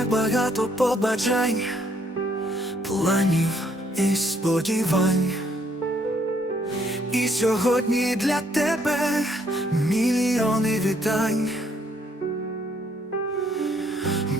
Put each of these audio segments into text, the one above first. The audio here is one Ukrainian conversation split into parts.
як багато побажань, планів і сподівань. І сьогодні для тебе мільйони вітань.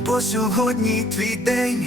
Бо сьогодні твій день,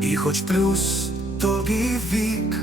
і хоч плюс тобі вік,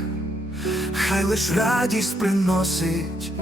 хай лиш радість приносить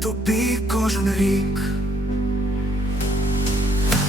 тобі кожен рік.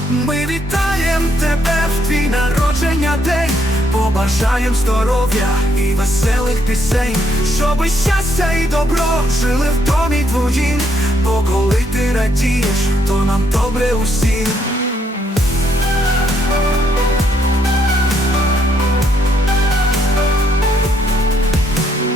Ми вітаєм тебе в твій народження день, побажаєм здоров'я і веселих пісень, щоби щастя і добро жили в домі твоїм, бо коли ти радієш, то нам добре усім.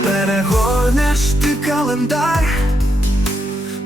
Перегорнеш ти календар,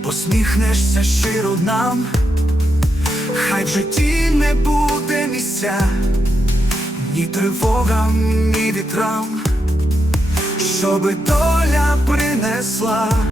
посміхнешся щиро нам, житті не буде місця, ні тривогам, ні вітрам, щоби доля принесла.